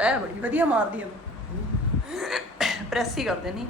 ਤੈ ਬੜੀ ਵਧੀਆ ਮਾਰਦੀ ਆ ਪ੍ਰੈਸ ਹੀ ਕਰਦੇ ਨਹੀਂ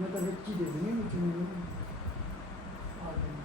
ਮੈਂ ਤਾਂ ਵਿੱਚ ਹੀ ਦੇ ਦਿੰਦੀ ਵਿੱਚ ਨੂੰ ਆ ਗਈ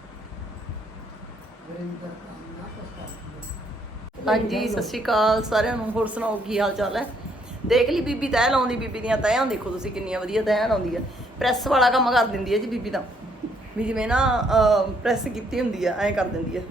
ਵਰਿੰਦਰ ਹਾਂਜੀ ਸਤਿ ਸ਼੍ਰੀ ਅਕਾਲ ਸਾਰਿਆਂ ਨੂੰ। ਹੋਰ ਸੁਣਾਓ ਕੀ ਹਾਲ ਚਾਲ ਹੈ? ਦੇਖ ਲਈ ਬੀਬੀ ਤੈਅ ਲਾਉਂਦੀ ਬੀਬੀ ਦੀਆਂ ਤੈਆਂ ਦੇਖੋ ਤੁਸੀਂ ਕਿੰਨੀਆਂ ਵਧੀਆ ਤੈਆਂ ਲਾਉਂਦੀ ਆ ਪ੍ਰੈਸ ਵਾਲਾ ਕੰਮ ਕਰ ਦਿੰਦੀ ਹੈ ਜੀ ਬੀਬੀ ਤਾਂ। ਵੀ ਜਿਵੇਂ ਨਾ ਪ੍ਰੈਸ ਕੀਤੀ ਹੁੰਦੀ ਆ ਐਂ ਕਰ ਦਿੰਦੀ ਆ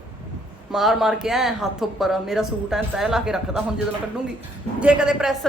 ਮਾਰ ਮਾਰ ਕੇ ਐ ਹੱਥ ਉੱਪਰ ਮੇਰਾ ਸੂਟ ਐ ਤੈਅ ਲਾ ਕੇ ਰੱਖਦਾ ਹੁਣ ਜਦੋਂ ਮੈਂ ਕੱਢੂੰਗੀ। ਜੇ ਕਦੇ ਪ੍ਰੈਸ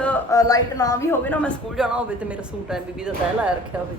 ਲਾਈਟ ਨਾ ਵੀ ਹੋਵੇ ਨਾ ਮੈਂ ਸਕੂਲ ਜਾਣਾ ਹੋਵੇ ਤੇ ਮੇਰਾ ਸੂਟ ਐ ਬੀਬੀ ਦਾ ਤੈਅ ਲਾਇਆ ਰੱਖਿਆ ਹੋਵੇ।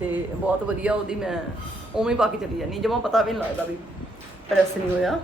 ਤੇ ਬਹੁਤ ਵਧੀਆ ਉਹਦੀ ਮੈਂ ਉਵੇਂ ਹੀ ਪਾ ਕੇ ਚਲੀ ਜਾਂਦੀ ਜਮਾ ਪਤਾ ਵੀ ਨਹੀਂ ਲੱਗਦਾ ਵੀ ਪ੍ਰੈਸ ਨਹੀਂ ਹੋਇਆ।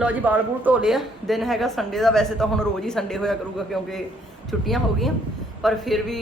ਲਓ ਜੀ, ਬਾਲ ਬੂਲ ਧੋ ਲਿਆ ਦਿਨ ਹੈਗਾ ਸੰਡੇ ਦਾ, ਵੈਸੇ ਤਾਂ ਹੁਣ ਰੋਜ਼ ਹੀ ਸੰਡੇ ਹੋਇਆ ਕਰੂਗਾ ਕਿਉਂਕਿ ਛੁੱਟੀਆਂ ਹੋ ਗਈਆਂ। ਪਰ ਫਿਰ ਵੀ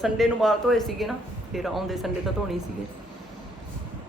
ਸੰਡੇ ਨੂੰ ਵਾਲ ਧੋਏ ਸੀਗੇ ਨਾ, ਫਿਰ ਆਉਂਦੇ ਸੰਡੇ ਤਾਂ ਧੋਣੀ ਸੀਗੇ।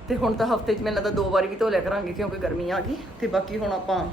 ਤੇ ਹੁਣ ਤਾਂ ਹਫ਼ਤੇ 'ਚ ਮੈਨੂੰ ਲੱਗਦਾ ਦੋ ਵਾਰੀ ਵੀ ਧੋ ਲਿਆ ਕਰਾਂਗੇ ਕਿਉਂਕਿ ਗਰਮੀ ਆ ਗਈ। ਤੇ ਬਾਕੀ ਹੁਣ ਆਪਾਂ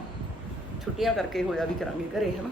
ਛੁੱਟੀਆਂ ਕਰਕੇ ਹੋਇਆ ਵੀ ਕਰਾਂਗੇ ਘਰੇ, ਹਨਾ।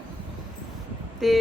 ਤੇ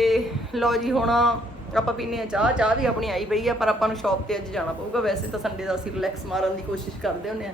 ਲਓ ਜੀ, ਹੁਣ ਆਪਾਂ ਪੀਨੇ ਆ ਚਾਹ। ਚਾਹ ਵੀ ਆਪਣੀ ਆਈ ਪਈ ਆ, ਪਰ ਆਪਾਂ ਨੂੰ ਸ਼ਾਪ ਤੇ ਅੱਜ ਜਾਣਾ ਪਊਗਾ। ਵੈਸੇ ਤਾਂ ਸੰਡੇ ਦਾ ਅਸੀਂ ਰਿਲੈਕਸ ਮਾਰਨ ਦੀ ਕੋਸ਼ਿਸ਼ ਕਰਦੇ ਹੁੰਨੇ ਆ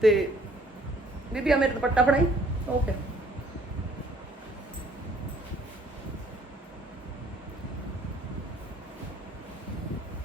ਤੇ ਬੀਬੀ ਆ ਮੇਰੇ ਦੁਪੱਟਾ ਫੜਾਈ। ਓਕੇ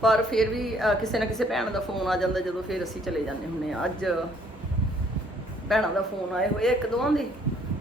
ਪਰ ਫਿਰ ਵੀ ਕਿਸੇ ਨਾ ਕਿਸੇ ਭੈਣ ਦਾ ਫੋਨ ਆ ਜਾਂਦਾ ਜਦੋਂ ਫਿਰ ਅਸੀਂ ਚਲੇ ਜਾਂਦੇ ਹੁੰਨੇ ਆ ਅੱਜ ਭੈਣਾਂ ਦਾ ਫੋਨ ਆਏ ਹੋਏ ਇੱਕ ਦੋਵਾਂ ਦੇ,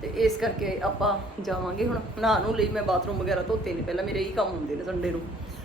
ਤੇ ਇਸ ਕਰਕੇ ਆਪਾਂ ਜਾਵਾਂਗੇ ਹੁਣ। ਨਹਾ ਨੂੰ ਲਈ ਮੈਂ ਬਾਥਰੂਮ ਵਗੈਰਾ ਧੋਤੇ ਨਹੀਂ ਪਹਿਲਾਂ ਮੇਰੇ ਇਹੀ ਕੰਮ ਹੁੰਦੇ ਨੇ ਸੰਡੇ ਨੂੰ।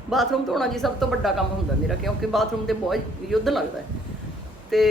ਬਾਥਰੂਮ ਧੋਣਾ ਜੀ ਸਭ ਤੋਂ ਵੱਡਾ ਕੰਮ ਹੁੰਦਾ ਮੇਰਾ, ਕਿਉਂਕਿ ਬਾਥਰੂਮ ਤੇ ਬਹੁਤ ਯੁੱਧ ਲੱਗਦਾ ਹੈ। ਤੇ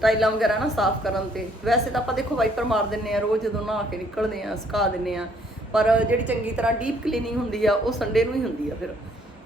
ਟਾਈਲਾਂ ਵਗੈਰਾ ਨਾ ਸਾਫ਼ ਕਰਨ ਤੇ। ਵੈਸੇ ਤਾਂ ਆਪਾਂ ਦੇਖੋ ਵਾਈਪਰ ਮਾਰ ਦਿੰਨੇ ਆ ਰੋਜ਼ ਜਦੋਂ ਨਹਾ ਕੇ ਨਿਕਲਦੇ ਆ ਸੁਕਾ ਦਿੰਨੇ ਆ ਪਰ ਜਿਹੜੀ ਚੰਗੀ ਤਰ੍ਹਾਂ ਡੀਪ ਕਲੀਨਿੰਗ ਹੁੰਦੀ ਆ ਉਹ ਸੰਡੇ ਨੂੰ ਹੀ ਹੁੰਦੀ ਆ ਫਿਰ।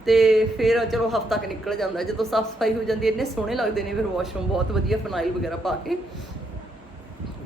ਤੇ ਫਿਰ ਚਲੋ ਹਫਤਾ ਕ ਨਿਕਲ ਜਾਂਦਾ ਜਦੋਂ ਸਾਫ਼ ਸਫ਼ਾਈ ਹੋ ਜਾਂਦੀ ਹੈ, ਇੰਨੇ ਸੋਹਣੇ ਲੱਗਦੇ ਨੇ ਫਿਰ ਵਾਸ਼ਰੂਮ ਬਹੁਤ ਵਧੀਆ ਫਨਾਈਲ ਵਗੈਰਾ ਪਾ ਕੇ।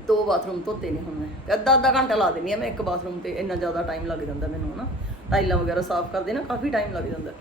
ਦੋ ਬਾਥਰੂਮ ਧੋਤੇ ਨੇ ਹੁਣ ਮੈਂ। ਅੱਧਾ ਅੱਧਾ ਘੰਟਾ ਲਾ ਦਿੰਦੀ ਆ ਮੈਂ ਇੱਕ ਬਾਥਰੂਮ ਤੇ ਇੰਨਾ ਜ਼ਿਆਦਾ ਟਾਈਮ ਲੱਗ ਜਾਂਦਾ ਮੈਨੂੰ ਹਨਾ। ਟਾਈਲਾਂ ਵਗੈਰਾ ਸਾਫ਼ ਕਰਦੇ ਨਾ ਕਾਫੀ ਟਾਈਮ ਲੱਗ ਜਾਂਦਾ।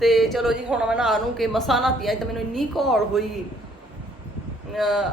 ਤੇ ਚਲੋ ਜੀ ਹੁਣ ਮੈਂ ਨਹਾ ਨੂੰ ਕੇ ਮਸਾਂ ਨਹਾਤੀਆਂ ਅੱਜ ਮੈਨੂੰ ਇੰਨੀ ਘੋਲ ਹੋਈ।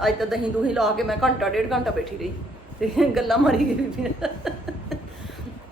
ਅੱਜ ਤਾਂ ਦਹੀਂ ਦੂਹੀ ਲਾ ਕੇ ਮੈਂ ਘੰਟਾ, ਡੇਢ ਘੰਟਾ ਬੈਠੀ ਰਹੀ। ਤੇ ਗੱਲਾਂ ਮਾਰੀ ਗਈ ਬੀਬੀ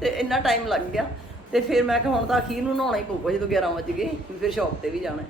ਤੇ ਇੰਨਾ ਟਾਈਮ ਲੱਗ ਗਿਆ। ਤੇ ਫਿਰ ਮੈਂ ਕਿਹਾ ਹੁਣ ਤਾਂ ਅਖੀਰ ਨੂੰ ਨਹਾਉਣਾ ਹੀ ਪਊਗਾ, ਜਦੋਂ 11 ਵਜ ਗਏ ਫਿਰ ਸ਼ਾਪ ਤੇ ਵੀ ਜਾਣਾ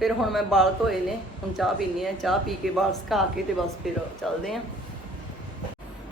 ਫਿਰ ਹੁਣ ਮੈਂ ਬਾਲ ਧੋਏ ਨੇ, ਹੁਣ ਚਾਹ ਪੀਣੀ ਹੈ, ਚਾਹ ਪੀ ਕੇ ਬਾਲ ਸੁਕਾ ਕੇ ਤੇ ਬਸ ਫਿਰ ਚੱਲਦੇ ਆਂ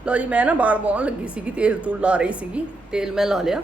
ਲਓ ਜੀ, ਮੈਂ ਨਾ ਬਾਲ ਵਾਉਣ ਲੱਗੀ ਸੀਗੀ, ਤੇਲ ਤੂਲ ਲਾ ਰਹੀ ਸੀਗੀ, ਤੇਲ ਮੈਂ ਲਾ ਲਿਆ।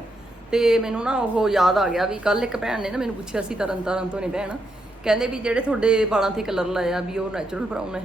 ਤੇ ਮੈਨੂੰ ਨਾ ਉਹ ਯਾਦ ਆ ਗਿਆ ਵੀ ਕੱਲ ਇੱਕ ਭੈਣ ਨੇ ਨਾ ਮੈਨੂੰ ਪੁੱਛਿਆ ਸੀ, ਤਰਨ ਤਾਰਨ ਤੋਂ ਨੇ ਭੈਣ ਕਹਿੰਦੇ ਵੀ ਜਿਹੜੇ ਤੁਹਾਡੇ ਵਾਲਾਂ ਤੇ ਕਲਰ ਲਾਇਆ ਵੀ ਉਹ ਨੈਚੁਰਲ ਬਰਾਊਨ ਹੈ।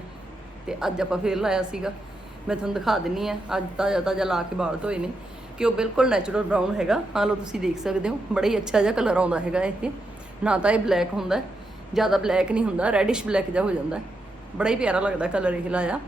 ਤੇ ਅੱਜ ਆਪਾਂ ਫੇਰ ਲਾਇਆ ਸੀਗਾ। ਮੈਂ ਤੁਹਾਨੂੰ ਦਿਖਾ ਦਿੰਨੀ ਆ। ਅੱਜ ਤਾਜ਼ਾ ਤਾਜ਼ਾ ਲਾ ਕੇ ਵਾਲ ਧੋਏ ਨੇ। ਕਿ ਉਹ ਬਿਲਕੁਲ ਨੈਚੁਰਲ ਬਰਾਊਨ ਹੈਗਾ। ਆ ਲਓ ਤੁਸੀਂ ਦੇਖ ਸਕਦੇ ਹੋ। ਬੜਾ ਹੀ ਅੱਛਾ ਜਿਹਾ ਕਲਰ ਆਉਂਦਾ ਹੈਗਾ ਇਹ। ਨਾ ਤਾਂ ਇਹ ਬਲੈਕ ਹੁੰਦਾ ਜ਼ਿਆਦਾ ਬਲੈਕ ਨਹੀਂ ਹੁੰਦਾ। ਰੈਡਿਸ਼ ਬਲੈਕ ਜਿਹਾ ਹੋ ਜਾਂਦਾ ਬੜਾ ਹੀ ਪਿਆਰਾ ਲੱਗਦਾ ਕਲਰ ਇਹ ਲਾਇਆ।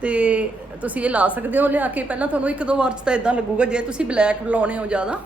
ਤੇ ਤੁਸੀਂ ਇਹ ਲਾ ਸਕਦੇ ਹੋ ਲਿਆ ਕੇ। ਪਹਿਲਾਂ ਤੁਹਾਨੂੰ ਇੱਕ ਦੋ ਵਾਰ ਚ ਤਾਂ ਇਦਾਂ ਲੱਗੂਗਾ। ਜੇ ਤੁਸੀਂ ਬਲੈਕ ਲਾਉਣੇ ਹੋ ਜ਼ਿਆਦਾ,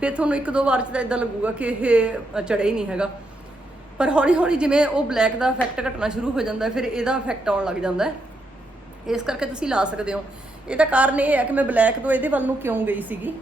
ਫਿਰ ਤੁਹਾਨੂੰ ਇੱਕ ਦੋ ਵਾਰ ਚ ਤਾਂ ਇਦਾਂ ਲੱਗੂਗਾ ਕਿ ਇਹ ਚੜੇ ਹੀ ਨਹੀਂ ਹੈਗਾ। ਪਰ ਹੌਲੀ ਹੌਲੀ ਜਿਵੇਂ ਉਹ ਬਲੈਕ ਦਾ ਇਫੈਕਟ ਘਟਣਾ ਸ਼ੁਰੂ ਹੋ ਜਾਂਦਾ, ਫਿਰ ਇਹਦਾ ਇਫੈਕਟ ਆਉਣ ਲੱਗ ਜਾਂਦਾ ਇਸ ਕਰਕੇ ਤੁਸੀਂ ਲਾ ਸਕਦੇ ਹੋ। ਇਹਦਾ ਕਾਰਨ ਇਹ ਹੈ ਕਿ ਮੈਂ ਬਲੈਕ ਤੋਂ ਇਹਦੇ ਵੱਲ ਨੂੰ ਕਿਉਂ ਗਈ ਸੀਗੀ?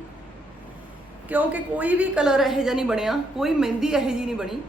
ਕਿਉਂਕਿ ਕੋਈ ਵੀ ਕਲਰ ਇਹੋ ਜਿਹਾ ਨਹੀਂ ਬਣਿਆ, ਕੋਈ ਮਹਿੰਦੀ ਇਹੋ ਜਿਹੀ ਨਹੀਂ ਬਣੀ।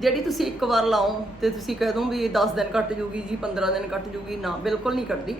ਜਿਹੜੀ ਤੁਸੀਂ ਇੱਕ ਵਾਰ ਲਾਓ ਤੇ ਤੁਸੀਂ ਕਹਿ ਦੋ ਵੀ ਇਹ 10 ਦਿਨ ਕੱਟ ਜੂਗੀ ਜੀ 15 ਦਿਨ ਕੱਟ ਜੂਗੀ, ਨਾ, ਬਿਲਕੁਲ ਨਹੀਂ ਕੱਟਦੀ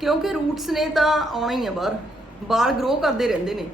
ਕਿਉਂਕਿ ਰੂਟਸ ਨੇ ਤਾਂ ਆਉਣਾ ਹੀ ਆ ਬਾਹਰ। ਵਾਲ ਗਰੋ ਕਰਦੇ ਰਹਿੰਦੇ ਨੇ।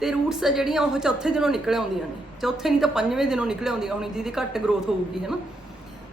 ਤੇ ਰੂਟਸ ਆ ਜਿਹੜੀਆਂ ਉਹ ਚੌਥੇ ਦਿਨੋਂ ਨਿਕਲ ਆਉਂਦੀਆਂ ਨੇ। ਚੌਥੇ ਨਹੀਂ ਤਾਂ ਪੰਜਵੇਂ ਦਿਨੋਂ ਨਿਕਲ ਆਉਂਦੀਆਂ ਹੋਣੀ ਜਿਹਦੀ ਘੱਟ ਗਰੋਥ ਹੋਊਗੀ ਹੈ ਨਾ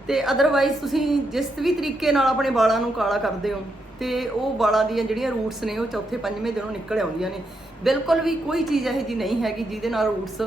ਤੇ ਅਦਰਵਾਈਜ਼ ਤੁਸੀਂ ਜਿਸ ਵੀ ਤਰੀਕੇ ਨਾਲ ਆਪਣੇ ਵਾਲਾਂ ਨੂੰ ਕਾਲਾ ਕਰਦੇ ਹੋ, ਤੇ ਉਹ ਵਾਲਾਂ ਦੀਆਂ ਜਿਹੜੀਆਂ ਰੂਟਸ ਨੇ, ਉਹ ਚੌਥੇ ਪੰਜਵੇਂ ਦਿਨੋਂ ਨਿਕਲ ਆਉਂਦੀਆਂ ਨੇ। ਬਿਲਕੁਲ ਵੀ ਕੋਈ ਚੀਜ਼ ਇਹੋ ਜੀ ਨਹੀਂ ਹੈਗੀ ਜਿਹਦੇ ਨਾਲ ਰੂਟਸ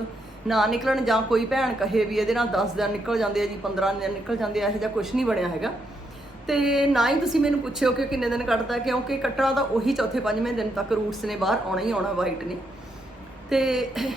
ਨਾ ਨਿਕਲਣ ਜਾਂ ਕੋਈ ਭੈਣ ਕਹੇ ਵੀ ਇਹਦੇ ਨਾਲ 10 ਦਿਨ ਨਿਕਲ ਜਾਂਦੇ ਆ ਜੀ 15 ਦਿਨ ਨਿਕਲ ਜਾਂਦੇ ਆ, ਇਹੋ ਜਿਹਾ ਕੁਝ ਨਹੀਂ ਬਣਿਆ ਹੈਗਾ। ਤੇ ਨਾ ਹੀ ਤੁਸੀਂ ਮੈਨੂੰ ਪੁੱਛਿਓ ਕਿ ਕਿੰਨੇ ਦਿਨ ਕੱਟਦਾ ਕਿਉਂਕਿ ਕੱਟਣਾ ਤਾਂ ਉਹੀ ਚੌਥੇ ਪੰਜਵੇਂ ਦਿਨ ਤੱਕ ਰੂਟਸ ਨੇ, ਬਾਹਰ ਆਉਣਾ ਹੀ ਆਉਣਾ ਵਾਈਟ ਨੇ। ਤੇ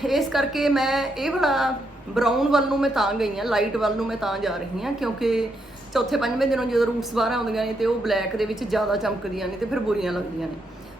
ਇਸ ਕਰਕੇ ਮੈਂ ਇਹ ਬੜਾ ਬਰਾਊਨ ਵੱਲ ਨੂੰ ਮੈਂ ਤਾਂ ਗਈ ਆ ਲਾਈਟ ਵੱਲ ਨੂੰ ਮੈਂ ਤਾਂ ਜਾ ਰਹੀ ਆ ਕਿਉਂਕਿ ਚੌਥੇ ਪੰਜਵੇਂ ਦਿਨੋਂ ਜਦੋਂ ਰੂਟਸ ਬਾਹਰ ਆਉਂਦੀਆਂ ਨੇ ਤੇ ਉਹ ਬਲੈਕ ਦੇ ਵਿੱਚ ਜ਼ਿਆਦਾ ਚਮਕਦੀਆਂ ਨੇ ਤੇ ਫਿਰ ਬੁਰੀਆਂ ਲੱਗਦੀਆਂ ਨੇ।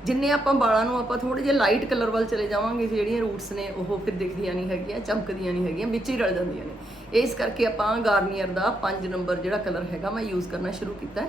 ਜਿੰਨੇ ਆਪਾਂ ਵਾਲਾਂ ਨੂੰ ਆਪਾਂ ਥੋੜੇ ਜਿਹਾ ਲਾਈਟ ਕਲਰ ਵੱਲ ਚਲੇ ਜਾਵਾਂਗੇ, ਜਿਹੜੀਆਂ ਰੂਟਸ ਨੇ, ਉਹ ਫਿਰ ਦਿਖਦੀਆਂ ਨਹੀਂ ਹੈਗੀਆਂ, ਚਮਕਦੀਆਂ ਨਹੀਂ ਹੈਗੀਆਂ, ਵਿੱਚ ਹੀ ਰਲ ਜਾਂਦੀਆਂ ਨੇ। ਇਸ ਕਰਕੇ ਆਪਾਂ ਗਾਰਨੀਅਰ ਦਾ 5 ਨੰਬਰ ਜਿਹੜਾ ਕਲਰ ਹੈਗਾ ਮੈਂ ਯੂਜ਼ ਕਰਨਾ ਸ਼ੁਰੂ ਕੀਤਾ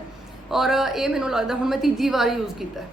ਔਰ ਇਹ ਮੈਨੂੰ ਲੱਗਦਾ ਹੁਣ ਮੈਂ ਤੀਜੀ ਵਾਰ ਯੂਜ਼ ਕੀਤਾ ਹੈ।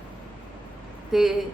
ਤੇ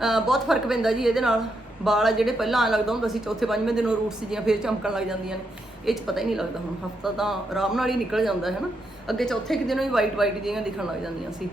ਬਹੁਤ ਫ਼ਰਕ ਪੈਂਦਾ ਜੀ ਇਹਦੇ ਨਾਲ। ਵਾਲ ਆ ਜਿਹੜੇ ਪਹਿਲਾਂ ਆ ਲੱਗਦਾ ਹੁੰਦਾ ਸੀ, ਚੌਥੇ ਪੰਜਵੇਂ ਦਿਨੋਂ ਰੂਟਸ ਜੀਆਂ ਫਿਰ ਚਮਕਣ ਲੱਗ ਜਾਂਦੀਆਂ ਨੇ। ਇਹ ਚ ਪਤਾ ਹੀ ਨਹੀਂ ਲੱਗਦਾ ਹੁਣ, ਹਫਤਾ ਤਾਂ ਆਰਾਮ ਨਾਲ ਹੀ ਨਿਕਲ ਜਾਂਦਾ ਹੈ ਨਾ। ਅੱਗੇ ਚੌਥੇ ਕਿ ਦਿਨੋਂ ਹੀ ਵਾਈਟ ਵਾਈਟ ਜਿਹੀਆਂ ਦਿਖਣ ਲੱਗ ਜਾਂਦੀਆਂ ਸੀ।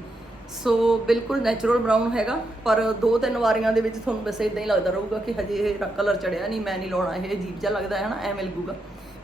ਸੋ ਬਿਲਕੁਲ ਨੈਚੁਰਲ ਬਰਾਊਨ ਹੈਗਾ, ਪਰ ਦੋ ਤਿੰਨ ਵਾਰੀਆਂ ਦੇ ਵਿੱਚ ਤੁਹਾਨੂੰ ਵੈਸੇ ਇਦਾਂ ਹੀ ਲੱਗਦਾ ਰਹੂਗਾ ਕਿ ਹਜੇ ਇਹ ਕਲਰ ਚੜਿਆ ਨਹੀਂ, ਮੈਂ ਨਹੀਂ ਲਾਉਣਾ, ਇਹ ਅਜੀਬ ਜਿਹਾ ਲੱਗਦਾ ਹੈ ਨਾ ਐਵੇਂ ਲੱਗੂਗਾ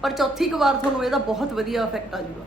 ਪਰ ਚੌਥੀ ਕੁ ਵਾਰ ਤੁਹਾਨੂੰ ਇਹਦਾ ਬਹੁਤ ਵਧੀਆ ਇਫੈਕਟ ਆ ਜਾਊਗਾ।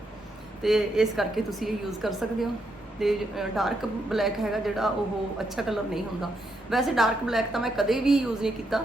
ਤੇ ਇਸ ਕਰਕੇ ਤੁਸੀਂ ਇਹ ਯੂਜ਼ ਕਰ ਸਕਦੇ ਹੋ। ਤੇ ਡਾਰਕ ਬਲੈਕ ਹੈਗਾ ਜਿਹੜਾ ਉਹ ਅੱਛਾ ਕਲਰ ਨਹੀਂ ਹੁੰਦਾ। ਵੈਸੇ ਡਾਰਕ ਬਲੈਕ ਤਾਂ ਮੈਂ ਕਦੇ ਵੀ ਯੂਜ਼ ਨਹੀਂ ਕੀਤਾ।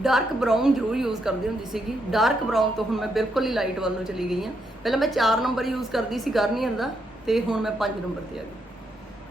ਡਾਰਕ ਬਰਾਊਨ ਜ਼ਰੂਰ ਯੂਜ਼ ਕਰਦੀ ਹੁੰਦੀ ਸੀਗੀ। ਡਾਰਕ ਬਰਾਊਨ ਤੋਂ ਹੁਣ ਮੈਂ ਬਿਲਕੁਲ ਹੀ ਲਾਈਟ ਵੱਲ ਨੂੰ ਚਲੀ ਗਈ ਹਾਂ। ਪਹਿਲਾਂ ਮੈਂ 4 ਨੰਬਰ ਯੂਜ਼ ਕਰਦੀ ਸੀ ਗਾਰਨੀਅਰ ਦਾ ਤੇ ਹੁਣ ਮੈਂ 5 ਨੰਬਰ ਤੇ ਆ ਗਈ।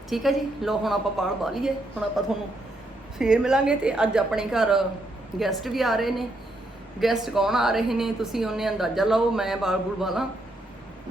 ਠੀਕ ਹੈ ਜੀ? ਲੋ ਹੁਣ ਆਪਾਂ ਪਾਲ ਪਾ ਲਈਏ। ਹੁਣ ਆਪਾਂ ਤੁਹਾਨੂੰ ਫੇਰ ਮਿਲਾਂਗੇ ਤੇ ਅੱਜ ਆਪਣੇ ਘਰ ਗੈਸਟ ਵੀ ਆ ਰਹੇ ਨੇ। ਗੈਸਟ ਕੌਣ ਆ ਰਹੇ ਨੇ? ਤੁਸੀਂ ਉਹਨੇ ਅੰਦਾਜ਼ਾ ਲਾਓ, ਮੈਂ ਬਾਲ ਬੁਲ ਵਾਲਾਂ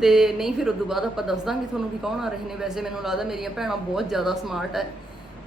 ਤੇ ਨਹੀਂ ਫਿਰ ਉਦੋਂ ਬਾਅਦ ਆਪਾਂ ਦੱਸ ਦਾਂਗੇ ਤੁਹਾਨੂੰ ਵੀ ਕੌਣ ਆ ਰਹੇ ਨੇ। ਵੈਸੇ ਮੈਨੂੰ ਲੱਗਦਾ ਮੇਰੀਆਂ ਭੈਣਾਂ ਬਹੁਤ ਜ਼ਿਆਦਾ ਸਮਾਰਟ ਹੈ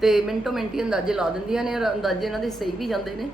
ਤੇ ਮਿੰਟੋ ਮਿੰਟ ਹੀ ਅੰਦਾਜ਼ੇ ਲਾ ਦਿੰਦੀਆਂ ਨੇ ਔਰ ਅੰਦਾਜ਼ੇ ਇਹਨਾਂ ਦੇ ਸਹੀ ਵੀ ਜਾਂਦੇ ਨੇ।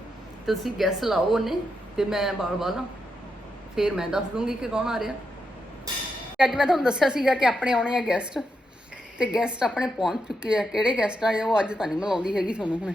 ਤੁਸੀਂ ਗੈਸ ਲਾਓ ਉਹਨੇ ਤੇ ਮੈਂ ਬਾਲ ਬਾਲਾਂ। ਫਿਰ ਮੈਂ ਦੱਸ ਦੂੰਗੀ ਕਿ ਕੌਣ ਆ ਰਿਹਾ। ਅੱਜ ਮੈਂ ਤੁਹਾਨੂੰ ਦੱਸਿਆ ਸੀਗਾ ਕਿ ਆਪਣੇ ਆਉਣੇ ਆ ਗੈਸਟ ਤੇ ਗੈਸਟ ਆਪਣੇ ਪਹੁੰਚ ਚੁੱਕੇ ਆ। ਕਿਹੜੇ ਗੈਸਟ ਆਏ ਆ, ਉਹ ਅੱਜ ਤਾਂ ਨਹੀਂ ਮਿਲਾਉਂਦੀ ਹੈਗੀ ਤੁਹਾਨੂੰ ਹੁਣ।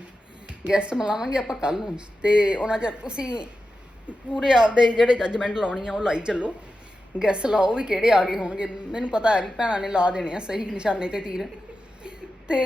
ਗੈਸਟ ਮਿਲਾਵਾਂਗੇ ਆਪਾਂ ਕੱਲ ਨੂੰ। ਤੇ ਉਹਨਾਂ ਚ ਤੁਸੀਂ ਪੂਰੇ ਆਪਦੇ ਜਿਹੜੇ ਜੱਜਮੈਂਟ ਲਾਉਣੀ ਆ ਉਹ ਲਾਈ ਚੱਲੋ। ਗੈਸ ਲਾਓ ਵੀ ਕਿਹੜੇ ਆ ਗਏ ਹੋਣਗੇ। ਮੈਨੂੰ ਪਤਾ ਹੈ ਵੀ ਭੈਣਾਂ ਨੇ ਲਾ ਦੇਣੇ ਆ ਸਹੀ ਨਿਸ਼ਾਨੇ ਤੇ ਤੀਰ। ਤੇ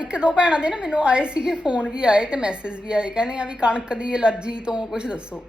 ਇੱਕ ਦੋ ਭੈਣਾਂ ਦੇ ਨਾ ਮੈਨੂੰ ਆਏ ਸੀਗੇ ਫੋਨ ਵੀ ਆਏ ਤੇ ਮੈਸੇਜ ਵੀ ਆਏ। ਕਹਿੰਦੇ ਆ ਵੀ ਕਣਕ ਦੀ ਐਲਰਜੀ ਤੋਂ ਕੁਝ ਦੱਸੋ।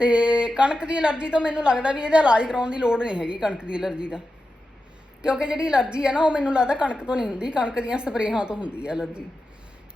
ਤੇ ਕਣਕ ਦੀ ਐਲਰਜੀ ਤੋਂ ਮੈਨੂੰ ਲੱਗਦਾ ਵੀ ਇਹਦਾ ਇਲਾਜ ਕਰਾਉਣ ਦੀ ਲੋੜ ਨਹੀਂ ਹੈਗੀ ਕਣਕ ਦੀ ਐਲਰਜੀ ਦਾ। ਕਿਉਂਕਿ ਜਿਹੜੀ ਐਲਰਜੀ ਹੈ ਨਾ, ਉਹ ਮੈਨੂੰ ਲੱਗਦਾ ਕਣਕ ਤੋਂ ਨਹੀਂ ਹੁੰਦੀ। ਕਣਕ ਦੀਆਂ ਸਪਰੇਹਾਂ ਤੋਂ ਹੁੰਦੀ ਹੈ ਐਲਰਜੀ।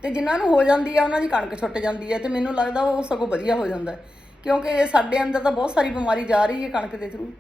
ਤੇ ਜਿਨ੍ਹਾਂ ਨੂੰ ਹੋ ਜਾਂਦੀ ਆ, ਉਹਨਾਂ ਦੀ ਕਣਕ ਛੁੱਟ ਜਾਂਦੀ ਹੈ ਤੇ ਮੈਨੂੰ ਲੱਗਦਾ ਉਹ ਸਗੋਂ ਵਧੀਆ ਹੋ ਜਾਂਦਾ। ਹੈ ਕਿਉਂਕਿ ਸਾਡੇ ਅੰਦਰ ਤਾਂ ਬਹੁਤ ਸਾਰੀ ਬਿਮਾਰੀ ਜਾ ਰਹੀ ਹੈ ਕਣਕ ਦੇ ਥਰੂ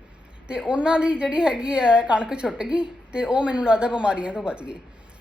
ਤੇ ਉਹਨਾਂ ਦੀ ਜਿਹੜੀ ਹੈਗੀ ਹੈ, ਕਣਕ ਛੁੱਟ ਗਈ ਤੇ ਉਹ ਮੈਨੂੰ ਲੱਗਦਾ ਬਿਮਾਰੀਆਂ ਤੋਂ ਬਚ ਗਏ।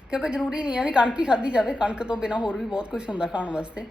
ਕਿਉਂਕਿ ਜ਼ਰੂਰੀ ਨਹੀਂ ਹੈ ਵੀ ਕਣਕ ਹੀ ਖਾਧੀ ਜਾਵੇ, ਕਣਕ ਤੋਂ ਬਿਨਾ ਹੋਰ ਵੀ ਬਹੁਤ ਕੁਝ ਹੁੰਦਾ ਖਾਣ ਵਾਸਤੇ।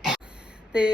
ਤੇ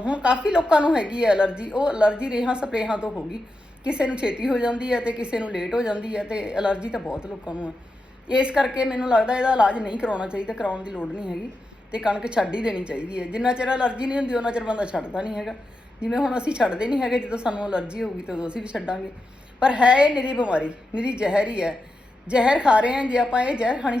ਹੁਣ ਕਾਫੀ ਲੋਕਾਂ ਨੂੰ ਹੈਗੀ ਹੈ ਐਲਰਜੀ ਉਹ ਐਲਰਜੀ ਰੇਹਾਂ ਸਪਰੇਹਾਂ ਤੋਂ ਹੋਗੀ ਕਿਸੇ ਨੂੰ ਛੇਤੀ ਹੋ ਜਾਂਦੀ ਹੈ ਤੇ ਕਿਸੇ ਨੂੰ ਲੇਟ ਹੋ ਜਾਂਦੀ ਹੈ ਤੇ ਐਲਰਜੀ ਤਾਂ ਬਹੁਤ ਲੋਕਾਂ ਨੂੰ ਹੈ। ਇਸ ਕਰਕੇ ਮੈਨੂੰ ਲੱਗਦਾ ਇਹਦਾ ਇਲਾਜ ਨਹੀਂ ਕਰਾਉਣਾ ਚਾਹੀਦਾ, ਕਰਾਉਣ ਦੀ ਲੋੜ ਨਹੀਂ ਹੈਗੀ। ਤੇ ਕਣਕ ਛੱਡ ਹੀ ਦੇਣੀ ਚਾਹੀਦੀ ਹੈ। ਜਿੰਨਾ ਚਿਰ ਐਲਰਜੀ ਨਹੀਂ ਹੁੰਦੀ, ਉਹਨਾਂ ਚਿਰ ਬੰਦਾ ਛੱਡਦਾ ਨਹੀਂ ਹੈਗਾ। ਜਿਵੇਂ ਹੁਣ ਅਸੀਂ ਛੱਡਦੇ ਨਹੀਂ ਹੈਗੇ, ਜਦੋਂ ਸਾਨੂੰ ਅਲਰਜੀ ਹੋਊਗੀ ਤਾਂ ਉਦੋਂ ਅਸੀਂ ਵੀ ਛੱਡਾਂਗੇ। ਪਰ ਹੈ ਇਹ ਨਿਰੀ ਬਿਮਾਰੀ, ਨਿਰੀ ਜ਼ਹਿਰ ਹੀ ਹੈ। ਜ਼ਹਿਰ ਖਾ ਰਹੇ ਹਾਂ, ਜੇ ਆਪਾਂ ਇਹ ਜ਼ਹਿਰ ਖਾਣੀ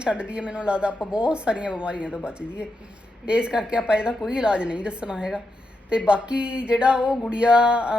ਛੱਡ ਦਈਏ, ਮੈਨੂੰ ਲੱਗਦਾ ਆਪਾਂ ਬਹੁਤ ਸਾਰੀਆਂ ਬਿਮਾਰੀਆਂ ਤੋਂ ਬਚ ਜਾਈਏ। ਇਸ ਕਰਕੇ ਆਪਾਂ ਇਹਦਾ ਕੋਈ ਇਲਾਜ ਨਹੀਂ ਦੱਸਣਾ ਹੈਗਾ। ਤੇ ਬਾਕੀ ਜਿਹੜਾ ਉਹ ਗੁੜੀਆ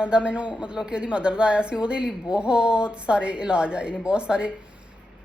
ਦਾ ਮੈਨੂੰ ਮਤਲਬ ਕਿ ਉਹਦੀ ਮਦਰ ਦਾ ਆਇਆ ਸੀ, ਉਹਦੇ ਲਈ ਬਹੁਤ ਸਾਰੇ ਇਲਾਜ ਆਏ ਨੇ, ਬਹੁਤ ਸਾਰੇ।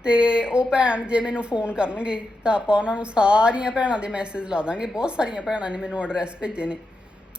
ਤੇ ਉਹ ਭੈਣ ਜੇ ਮੈਨੂੰ ਫੋਨ ਕਰਨਗੇ, ਤਾਂ ਆਪਾਂ ਉਹਨਾਂ ਨੂੰ ਸਾਰੀਆਂ ਭੈਣਾਂ ਦੇ ਮੈਸੇਜ ਲਾ ਦਾਂਗੇ। ਬਹੁਤ ਸਾਰੀਆਂ ਭੈਣਾਂ ਨੇ ਮੈਨੂੰ ਐਡਰੈਸ ਭੇਜੇ ਨੇ।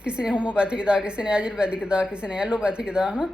ਕਿਸੇ ਨੇ ਹੋਮੋਪੈਥਿਕ ਦਾ, ਕਿਸੇ ਨੇ ਆਯੁਰਵੈਦਿਕ ਦਾ, ਕਿਸੇ ਨੇ ਐਲੋਪੈਥਿਕ ਦਾ, ਹਨਾ?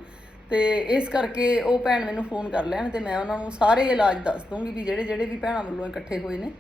ਤੇ ਇਸ ਕਰਕੇ ਉਹ ਭੈਣ ਮੈਨੂੰ ਫੋਨ ਕਰ ਲੈਣ ਤੇ ਮੈਂ ਉਹਨਾਂ ਨੂੰ ਸਾਰੇ ਇਲਾਜ ਦੱਸ ਦੂੰਗੀ ਵੀ ਜਿਹੜੇ ਜਿਹੜੇ ਵੀ ਭੈਣਾਂ ਵੱਲੋਂ ਇਕੱਠੇ ਹੋਏ ਨੇ।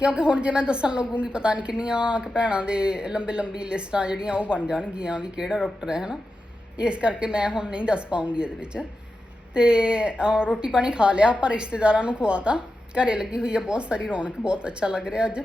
ਕਿਉਂਕਿ ਹੁਣ ਜੇ ਮੈਂ ਦੱਸਣ ਲੱਗੂੰਗੀ, ਪਤਾ ਨਹੀਂ ਕਿੰਨੀਆਂ ਕਿ ਭੈਣਾਂ ਦੇ ਲੰਬੇ ਲੰਬੀ ਲਿਸਟਾਂ ਜਿਹੜੀਆਂ ਉਹ ਬਣ ਜਾਣਗੀਆਂ ਵੀ ਕਿਹੜਾ ਡਾਕਟਰ ਹੈ, ਹਨਾ? ਇਸ ਕਰਕੇ ਮੈਂ ਹੁਣ ਨਹੀਂ ਦੱਸ ਪਾਉਂਗੀ ਇਹਦੇ ਵਿੱਚ। ਤੇ ਰੋਟੀ ਪਾਣੀ ਖਾ ਲਿਆ, ਆਪਾਂ ਰਿਸ਼ਤੇਦਾਰਾਂ ਨੂੰ ਖਵਾਤਾ। ਘਰੇ ਲੱਗੀ ਹੋਈ ਹੈ ਬਹੁਤ ਸਾਰੀ ਰੌਣਕ, ਬਹੁਤ ਅੱਛਾ ਲੱਗ ਰਿਹਾ ਅੱਜ।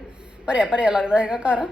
ਭਰਿਆ ਭਰਿਆ ਲੱਗਦਾ ਹੈਗਾ ਘਰ।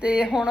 ਤੇ ਹੁਣ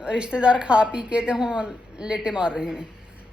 ਰਿਸ਼ਤੇਦਾਰ ਖਾ ਪੀ ਕੇ ਤੇ ਹੁਣ ਲੇਟੇ ਮਾਰ ਰਹੇ ਨੇ।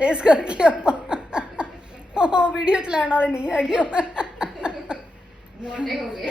ਇਸ ਕਰਕੇ ਆਪਾਂ ਉਹ ਵੀਡੀਓ ਚਲਾਉਣ ਵਾਲੇ ਨਹੀਂ ਹੈਗੇ। ਉਹ।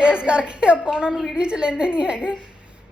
ਇਸ ਕਰਕੇ ਆਪਾਂ ਉਹਨਾਂ ਨੂੰ ਵੀਡੀਓ ਚ ਲੈਂਦੇ ਨਹੀਂ ਹੈਗੇ।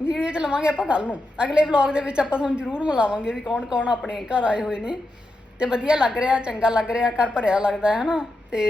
ਵੀਡੀਓ ਚ ਲਵਾਂਗੇ ਆਪਾਂ ਕੱਲ ਨੂੰ। ਅਗਲੇ ਵਲੌਗ ਦੇ ਵਿੱਚ ਆਪਾਂ ਤੁਹਾਨੂੰ ਜ਼ਰੂਰ ਮਿਲਾਵਾਂਗੇ ਵੀ ਕੌਣ ਕੌਣ ਆਪਣੇ ਘਰ ਆਏ ਹੋਏ ਨੇ। ਤੇ ਵਧੀਆ ਲੱਗ ਰਿਹਾ ਚੰਗਾ ਲੱਗ ਰਿਹਾ ਘਰ ਭਰਿਆ ਲੱਗਦਾ ਹੈ ਹਨਾ। ਤੇ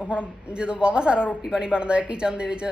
ਹੁਣ ਜਦੋਂ ਵਾਵਾ ਸਾਰਾ ਰੋਟੀ ਪਾਣੀ ਬਣਦਾ ਹੈ ਕਿਚਨ ਦੇ ਵਿੱਚ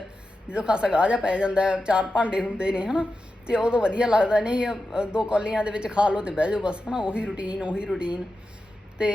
ਜਦੋਂ ਖਾਸਾ ਗਾਹ ਜਾ ਪੈ ਜਾਂਦਾ ਹੈ ਚਾਰ ਭਾਂਡੇ ਹੁੰਦੇ ਨੇ ਹਨਾ। ਤੇ ਉਦੋਂ ਵਧੀਆ ਲੱਗਦਾ ਨਹੀਂ ਦੋ ਕੌਲੀਆਂ ਦੇ ਵਿੱਚ ਖਾ ਲਓ ਤੇ ਬਹਿ ਜਾਓ ਬਸ, ਹਨਾ, ਉਹੀ ਰੁਟੀਨ ਉਹੀ ਰੁਟੀਨ ਤੇ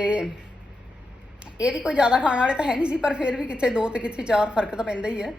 ਇਹ ਵੀ ਕੋਈ ਜ਼ਿਆਦਾ ਖਾਣ ਵਾਲੇ ਤਾਂ ਹੈ ਨਹੀਂ ਸੀ, ਪਰ ਫਿਰ ਵੀ ਕਿੱਥੇ ਦੋ ਤੇ ਕਿੱਥੇ ਚਾਰ ਫ਼ਰਕ ਤਾਂ ਪੈਂਦਾ ਹੀ ਹੈ।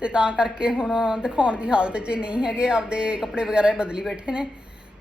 ਤੇ ਤਾਂ ਕਰਕੇ ਹੁਣ ਦਿਖਾਉਣ ਦੀ ਹਾਲਤ 'ਚ ਨਹੀਂ ਹੈਗੇ, ਆਪਦੇ ਕੱਪੜੇ ਵਗੈਰਾ ਬਦਲੀ ਬੈਠੇ ਨੇ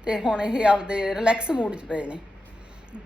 ਤੇ ਹੁਣ ਇਹ ਆਪਦੇ ਰਿਲੈਕਸ ਮੂਡ 'ਚ ਪਏ ਨੇ।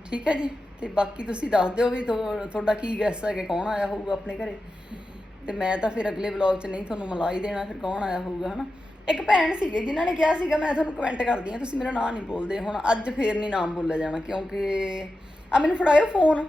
ਠੀਕ ਹੈ ਜੀ? ਤੇ ਬਾਕੀ ਤੁਸੀਂ ਦੱਸ ਦਿਓ ਵੀ ਤੁਹਾਡਾ ਕੀ ਗੈਸ ਹੈ ਕਿ ਕੌਣ ਆਇਆ ਹੋਊਗਾ ਆਪਣੇ ਘਰੇ? ਤੇ ਮੈਂ ਤਾਂ ਫਿਰ ਅਗਲੇ ਵਲੌਗ 'ਚ ਨਹੀਂ ਤੁਹਾਨੂੰ ਮਿਲਾ ਹੀ ਦੇਣਾ, ਫਿਰ ਕੌਣ ਆਇਆ ਹੋਊਗਾ, ਹਨਾ? ਇੱਕ ਭੈਣ ਸੀਗੇ ਜਿਨ੍ਹਾਂ ਨੇ ਕਿਹਾ ਸੀਗਾ ਮੈਂ ਤੁਹਾਨੂੰ ਕਮੈਂਟ ਕਰਦੀ ਹਾਂ ਤੁਸੀਂ ਮੇਰਾ ਨਾਮ ਨਹੀਂ ਬੋਲਦੇ। ਹੁਣ ਅੱਜ ਫੇਰ ਨਹੀਂ ਨਾਮ ਬੋਲਿਆ ਜਾਣਾ ਕਿਉਂਕਿ ਆ ਮੈਨੂੰ ਫੜਾਇਓ ਫੋਨ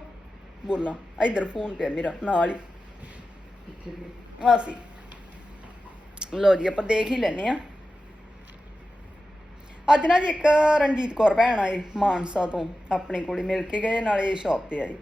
ਬੋਲਾਂ ਇਧਰ ਫੋਨ ਪਿਆ ਮੇਰਾ ਨਾਲ ਹੀ? ਆ ਸੀ। ਲਓ ਜੀ ਆਪਾਂ ਦੇਖ ਹੀ ਲੈਨੇ ਆ ਅੱਜ ਨਾ ਜੀ ਇੱਕ ਰਣਜੀਤ ਕੌਰ ਭੈਣ ਆਏ ਮਾਨਸਾ ਤੋਂ ਆਪਣੇ ਕੋਲੇ ਮਿਲ ਕੇ ਗਏ ਨਾਲੇ ਸ਼ਾਪ ਤੇ ਆਏ।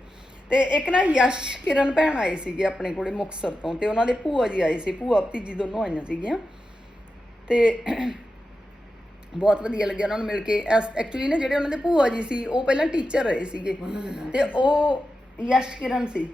ਤੇ ਇੱਕ ਨਾ ਯਸ਼ ਕਿਰਨ ਭੈਣ ਆਏ ਸੀਗੇ ਆਪਣੇ ਕੋਲੇ ਮੁਕਸਰ ਤੋਂ ਤੇ ਉਹਨਾਂ ਦੇ ਭੂਆ ਜੀ ਆਏ ਸੀ ਭੂਆ ਭਤੀਜੀ ਦੋਨੋਂ ਆਈਆਂ ਸੀਗੀਆਂ। ਤੇ ਬਹੁਤ ਵਧੀਆ ਲੱਗਿਆ ਉਹਨਾਂ ਨੂੰ ਮਿਲ ਕੇ। ਐਕਚੁਅਲੀ ਨਾ ਜਿਹੜੇ ਉਹਨਾਂ ਦੇ ਭੂਆ ਜੀ ਸੀ ਉਹ ਪਹਿਲਾਂ ਟੀਚਰ ਰਹੇ ਸੀਗੇ। ਨਾਂ ਤੇ ਉਹ ਯਸ਼ ਕਿਰਨ ਸੀ।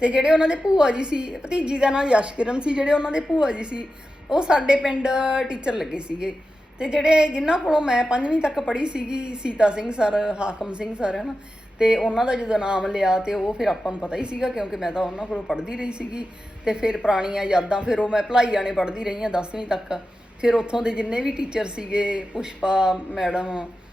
ਤੇ ਜਿਹੜੇ ਉਹਨਾਂ ਦੇ ਭੂਆ ਜੀ ਸੀ ਭਤੀਜੀ ਦਾ ਨਾਮ ਯਸ਼ਕਿਰਨ ਸੀ ਜਿਹੜੇ ਉਹਨਾਂ ਦੇ ਭੂਆ ਜੀ ਸੀ ਉਹ ਸਾਡੇ ਪਿੰਡ ਟੀਚਰ ਲੱਗੇ ਸੀਗੇ। ਤੇ ਜਿਹੜੇ ਜਿਨ੍ਹਾਂ ਕੋਲੋਂ ਮੈਂ ਪੰਜਵੀਂ ਤੱਕ ਪੜ੍ਹੀ ਸੀਗੀ ਸੀਤਾ ਸਿੰਘ ਸਰ ਹਾਕਮ ਸਿੰਘ ਸਰ ਹਨ? ਤੇ ਉਹਨਾਂ ਦਾ ਜਦੋਂ ਨਾਮ ਲਿਆ ਤੇ ਉਹ ਫਿਰ ਆਪਾਂ ਨੂੰ ਪਤਾ ਹੀ ਸੀਗਾ ਕਿਉਂਕਿ ਮੈਂ ਤਾਂ ਉਹਨਾਂ ਕੋਲੋਂ ਪੜ੍ਹਦੀ ਰਹੀ ਸੀਗੀ। ਤੇ ਫਿਰ ਪੁਰਾਣੀਆਂ ਯਾਦਾਂ ਫਿਰ ਉਹ ਮੈਂ ਭਲਾਈਆਂ ਨੇ ਪੜ੍ਹਦੀ ਰਹੀ ਹਾਂ 10ਵੀਂ ਤੱਕ। ਫਿਰ ਉੱਥੋਂ ਦੇ ਜਿੰਨੇ ਵੀ ਟੀਚਰ ਸੀਗੇ, Pushpa madam,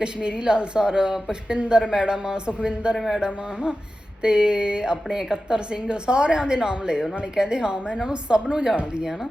Kashmiri Lal sir, Pushpinder madam, Sukhwinder madam, ਹਨਾ? ਤੇ ਆਪਣੇ 71 ਸਿੰਘ, ਸਾਰਿਆਂ ਦੇ ਨਾਮ ਲਏ ਉਹਨਾਂ ਨੇ। ਕਹਿੰਦੇ, ਹਾਂ, ਮੈਂ ਇਹਨਾਂ ਨੂੰ ਸਭ ਨੂੰ ਜਾਣਦੀ ਆ ਨਾ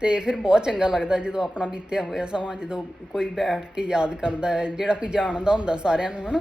ਤੇ ਫਿਰ ਬਹੁਤ ਚੰਗਾ ਲੱਗਦਾ ਜਦੋਂ ਆਪਣਾ ਬੀਤਿਆ ਹੋਇਆ ਸਮਾਂ, ਜਦੋਂ ਕੋਈ ਬੈਠ ਕੇ ਯਾਦ ਕਰਦਾ ਹੈ, ਜਿਹੜਾ ਕੋਈ ਜਾਣਦਾ ਹੁੰਦਾ ਸਾਰਿਆਂ ਨੂੰ, ਹਨਾ?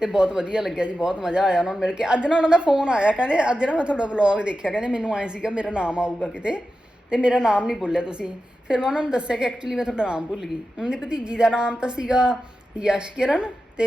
ਤੇ ਬਹੁਤ ਵਧੀਆ ਲੱਗਿਆ ਜੀ, ਬਹੁਤ ਮਜ਼ਾ ਆਇਆ ਉਹਨਾਂ ਨੂੰ ਮਿਲ ਕੇ। ਅੱਜ ਨਾ ਉਹਨਾਂ ਦਾ ਫੋਨ ਆਇਆ, ਕਹਿੰਦੇ, ਅੱਜ ਨਾ ਮੈਂ ਤੁਹਾਡਾ ਵਲੌਗ ਦੇਖਿਆ। ਕਹਿੰਦੇ, ਮੈਨੂੰ ਆਏ ਸੀਗਾ, ਮੇਰਾ ਨਾਮ ਆਊਗਾ ਕਿਤੇ ਤੇ ਮੇਰਾ ਨਾਮ ਨਹੀਂ ਬੋਲਿਆ ਤੁਸੀਂ। ਫਿਰ ਮੈਂ ਉਹਨਾਂ ਨੂੰ ਦੱਸਿਆ ਕਿ ਐਕਚੁਅਲੀ ਮੈਂ ਤੁਹਾਡਾ ਨਾਮ ਭੁੱਲ ਗਈ। ਉਹਨਾਂ ਦੀ ਭਤੀਜੀ ਦਾ ਨਾਮ ਤਾਂ ਸੀਗਾ ਯਸ਼ ਕਿਰਨ ਤੇ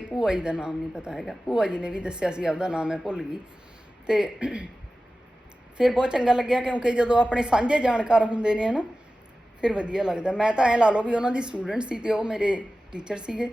ਭੂਆ ਜੀ ਦਾ ਨਾਮ ਨਹੀਂ ਪਤਾ ਹੈਗਾ। ਭੂਆ ਜੀ ਨੇ ਵੀ ਦੱਸਿਆ ਸੀ, ਆਪਦਾ ਨਾਮ ਮੈਂ ਭੁੱਲ ਗਈ। ਤੇ ਫਿਰ ਬਹੁਤ ਚੰਗਾ ਲੱਗਿਆ ਕਿਉਂਕਿ ਜਦੋਂ ਆਪਣੇ ਸਾਂਝੇ ਜਾਣਕਾਰ ਹੁੰਦੇ ਨੇ ਹਨਾ, ਫਿਰ ਵਧੀਆ ਲੱਗਦਾ। ਮੈਂ ਤਾਂ ਐ ਲਾ ਲਓ ਵੀ ਉਹਨਾਂ ਦੀ ਸਟੂਡੈਂਟ ਸੀ ਤੇ ਉਹ ਮੇਰੇ ਟੀਚਰ ਸੀਗੇ।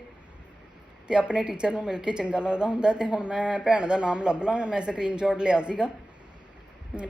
ਤੇ ਆਪਣੇ ਟੀਚਰ ਨੂੰ ਮਿਲ ਕੇ ਚੰਗਾ ਲੱਗਦਾ ਹੁੰਦਾ ਤੇ ਹੁਣ ਮੈਂ ਭੈਣ ਦਾ ਨਾਮ ਲੱਭ ਲਾਂਗਾ। ਮੈਂ ਸਕਰੀਨਸ਼ਾਟ ਲਿਆ ਸੀਗਾ।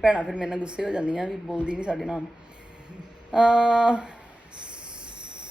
ਭੈਣਾਂ ਫਿਰ ਮੇਰੇ ਨਾਲ ਗੁੱਸੇ ਹੋ ਜਾਂਦੀਆਂ ਵੀ ਬੋਲਦੀ ਨਹੀਂ ਸਾਡੇ ਨਾਮ।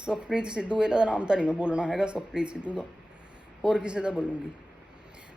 ਸੁਖਪ੍ਰੀਤ ਸਿੱਧੂ, ਇਹਦਾ ਨਾਮ ਤਾਂ ਨਹੀਂ ਮੈਂ ਬੋਲਣਾ ਹੈਗਾ, ਸੁਖਪ੍ਰੀਤ ਸਿੱਧੂ ਦਾ। ਹੋਰ ਕਿਸੇ ਦਾ ਬੋਲੂੰਗੀ।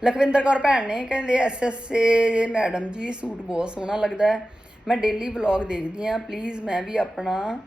ਲਖਵਿੰਦਰ ਕੌਰ ਭੈਣ ਨੇ ਕਹਿੰਦੇ ਐਸਐਸਏ ਮੈਡਮ ਜੀ, ਸੂਟ ਬਹੁਤ ਸੋਹਣਾ ਲੱਗਦਾ ਹੈ। ਮੈਂ ਡੇਲੀ ਵਲੌਗ ਦੇਖਦੀ ਆ ਪਲੀਜ਼ ਮੈਂ ਵੀ ਆਪਣਾ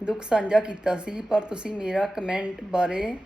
ਦੁੱਖ ਸਾਂਝਾ ਕੀਤਾ ਸੀ, ਪਰ ਤੁਸੀਂ ਮੇਰਾ ਕਮੈਂਟ ਬਾਰੇ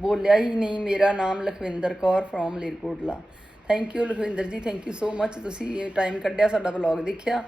ਬੋਲਿਆ ਹੀ ਨਹੀਂ। ਮੇਰਾ ਨਾਮ Lakhwinder Kaur from Lerkotla. Thank you Lakhwinder ji thank you ਸੋ ਮੱਚ ਤੁਸੀਂ ਇਹ ਟਾਈਮ ਕੱਢਿਆ ਸਾਡਾ ਵਲੌਗ ਦੇਖਿਆ।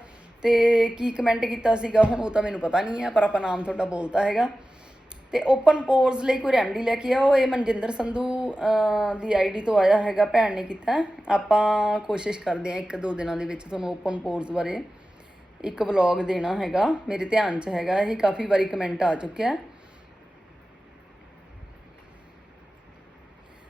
ਤੇ ਕੀ ਕਮੈਂਟ ਕੀਤਾ ਸੀਗਾ ਹੁਣ ਉਹ ਤਾਂ ਮੈਨੂੰ ਪਤਾ ਨਹੀਂ ਹੈ ਪਰ ਆਪਾਂ ਨਾਮ ਤੁਹਾਡਾ ਬੋਲਤਾ ਹੈਗਾ। ਤੇ ਓਪਨ ਪੋਰਸ ਲਈ ਕੋਈ ਰੈਮਡੀ ਲੈ ਕੇ ਆਓ। ਇਹ ਮਨਜਿੰਦਰ ਸੰਧੂ ਅਹ, ਦੀ ਆਈਡੀ ਤੋਂ ਆਇਆ ਹੈਗਾ ਭੈਣ ਨੇ ਕੀਤਾ। ਆਪਾਂ ਕੋਸ਼ਿਸ਼ ਕਰਦੇ ਹਾਂ ਇੱਕ ਦੋ ਦਿਨਾਂ ਦੇ ਵਿੱਚ ਤੁਹਾਨੂੰ ਓਪਨ ਪੋਰਸ ਬਾਰੇ ਇੱਕ ਵਲੌਗ ਦੇਣਾ ਹੈਗਾ। ਮੇਰੇ ਧਿਆਨ 'ਚ ਹੈਗਾ ਇਹ ਕਾਫੀ ਵਾਰੀ ਕਮੈਂਟ ਆ ਚੁੱਕਿਆ ਹੈ।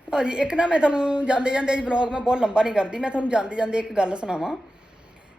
ਲਓ ਜੀ ਇੱਕ ਨਾ ਮੈਂ ਤੁਹਾਨੂੰ ਜਾਂਦੇ ਜਾਂਦੇ ਅੱਜ ਵਲੌਗ ਮੈਂ ਬਹੁਤ ਲੰਬਾ ਨਹੀਂ ਕਰਦੀ ਮੈਂ ਤੁਹਾਨੂੰ ਜਾਂਦੇ ਜਾਂਦੇ ਇੱਕ ਗੱਲ ਸੁਣਾਵਾਂ।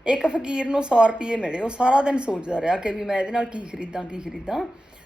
ਇੱਕ ਫਕੀਰ ਨੂੰ 100 ਰੁਪਏ ਮਿਲੇ, ਉਹ ਸਾਰਾ ਦਿਨ ਸੋਚਦਾ ਰਿਹਾ ਕਿ ਵੀ ਮੈਂ ਇਹਦੇ ਨਾਲ ਕੀ ਖਰੀਦਾਂ ਕੀ ਖਰੀਦਾਂ।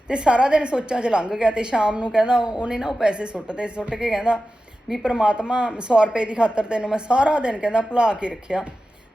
ਤੇ ਸਾਰਾ ਦਿਨ ਸੋਚਾਂ 'ਚ ਲੰਘ ਗਿਆ ਤੇ ਸ਼ਾਮ ਨੂੰ ਕਹਿੰਦਾ, ਉਹਨੇ ਨਾ ਉਹ ਪੈਸੇ ਸੁੱਟਦੇ, ਸੁੱਟ ਕੇ ਕਹਿੰਦਾ ਵੀ ਪ੍ਰਮਾਤਮਾ 100 ਰੁਪਏ ਦੀ ਖਾਤਰ ਤੈਨੂੰ ਮੈਂ ਸਾਰਾ ਦਿਨ ਕਹਿੰਦਾ ਭੁਲਾ ਕੇ ਰੱਖਿਆ।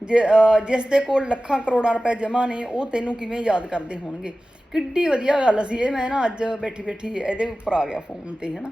ਜੇ ਜਿਸ ਦੇ ਕੋਲ ਲੱਖਾਂ ਕਰੋੜਾਂ ਰੁਪਏ ਜਮ੍ਹਾਂ ਨੇ, ਉਹ ਤੈਨੂੰ ਕਿਵੇਂ ਯਾਦ ਕਰਦੇ ਹੋਣਗੇ? ਕਿੱਡੀ ਵਧੀਆ ਗੱਲ ਸੀ। ਇਹ ਮੈਂ ਨਾ ਅੱਜ ਬੈਠੀ ਬੈਠੀ ਇਹਦੇ ਉੱਪਰ ਆ ਗਿਆ ਫੋਨ ਤੇ, ਹਨਾ।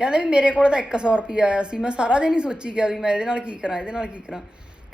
ਕਹਿੰਦੇ ਵੀ ਮੇਰੇ ਕੋਲ ਤਾਂ 100 ਰੁਪਿਆ ਆਇਆ ਸੀ, ਮੈਂ ਸਾਰਾ ਦਿਨ ਹੀ ਸੋਚੀ ਗਿਆ ਵੀ ਮੈਂ ਇਹਦੇ ਨਾਲ ਕੀ ਕਰਾਂ, ਇਹਦੇ ਨਾਲ ਕੀ ਕਰਾਂ।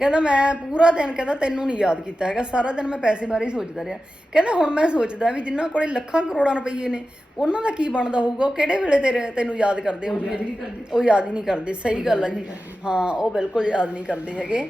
ਕਹਿੰਦਾ ਮੈਂ ਪੂਰਾ ਦਿਨ ਕਹਿੰਦਾ ਤੈਨੂੰ ਨਹੀਂ ਯਾਦ ਕੀਤਾ ਹੈਗਾ ਸਾਰਾ ਦਿਨ ਮੈਂ ਪੈਸੇ ਬਾਰੇ ਹੀ ਸੋਚਦਾ ਰਿਹਾ। ਕਹਿੰਦਾ ਹੁਣ ਮੈਂ ਸੋਚਦਾ ਵੀ ਜਿਨ੍ਹਾਂ ਕੋਲੇ ਲੱਖਾਂ ਕਰੋੜਾਂ ਰੁਪਏ ਨੇ ਉਹਨਾਂ ਦਾ ਕੀ ਬਣਦਾ ਹੋਊਗਾ? ਉਹ ਕਿਹੜੇ ਵੇਲੇ ਤੇਰੇ ਤੈਨੂੰ ਯਾਦ ਕਰਦੇ ਹੋਣਗੇ। ਉਹ ਯਾਦ ਹੀ ਨਹੀਂ ਕਰਦੇ ਸਹੀ ਗੱਲ ਹੈ ਜੀ। ਹਾਂ ਉਹ ਬਿਲਕੁਲ ਯਾਦ ਨਹੀਂ ਕਰਦੇ ਹੈਗੇ।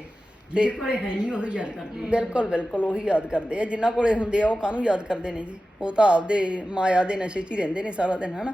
ਜਿਹਦੇ ਕੋਲੇ ਹੈ ਨਹੀਂ ਉਹ ਯਾਦ ਕਰਦੇ ਬਿਲਕੁਲ ਬਿਲਕੁਲ ਉਹੀ ਯਾਦ ਕਰਦੇ ਆ। ਜਿਨ੍ਹਾਂ ਕੋਲੇ ਹੁੰਦੇ ਆ ਉਹ ਕਾਹਨੂੰ ਯਾਦ ਕਰਦੇ ਨੇ ਜੀ? ਉਹ ਤਾਂ ਆਪਦੇ ਮਾਇਆ ਦੇ ਨਸ਼ੇ 'ਚ ਹੀ ਰਹਿੰਦੇ ਨੇ ਸਾਰਾ ਦਿਨ ਹਨਾ?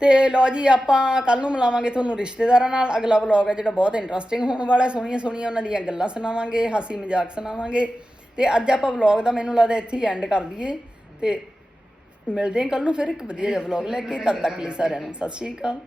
ਤੇ ਲਓ ਜੀ, ਆਪਾਂ ਕੱਲ ਨੂੰ ਮਿਲਾਵਾਂਗੇ ਤੁਹਾਨੂੰ ਰਿਸ਼ਤੇਦਾਰਾਂ ਨਾਲ। ਅਗਲਾ ਵਲੌਗ ਹੈ ਜਿਹੜਾ ਬਹੁਤ ਇੰਟਰਸਟਿੰਗ ਹੋਣ ਵਾਲਾ ਹੈ। ਸੋਹਣੀਆਂ ਸੋਹਣੀਆਂ ਉਹਨਾਂ ਦੀਆਂ ਗੱਲਾਂ ਸੁਣਾਵਾਂਗੇ, ਹਾਸੀ ਮਜ਼ਾਕ ਸੁਣਾਵਾਂਗੇ। ਤੇ ਅੱਜ ਆਪਾਂ ਵਲੌਗ ਦਾ ਮੈਨੂੰ ਲੱਗਦਾ ਇੱਥੇ ਹੀ ਐਂਡ ਕਰ ਦਈਏ। ਤੇ ਮਿਲਦੇ ਹਾਂ ਕੱਲ ਨੂੰ ਫਿਰ ਇੱਕ ਵਧੀਆ ਜਿਹਾ ਵਲੌਗ ਲੈ ਕੇ। ਤਦ ਤੱਕ ਲਈ ਸਾਰਿਆਂ ਨੂੰ ਸਤਿ ਸ਼੍ਰੀ ਅਕਾਲ।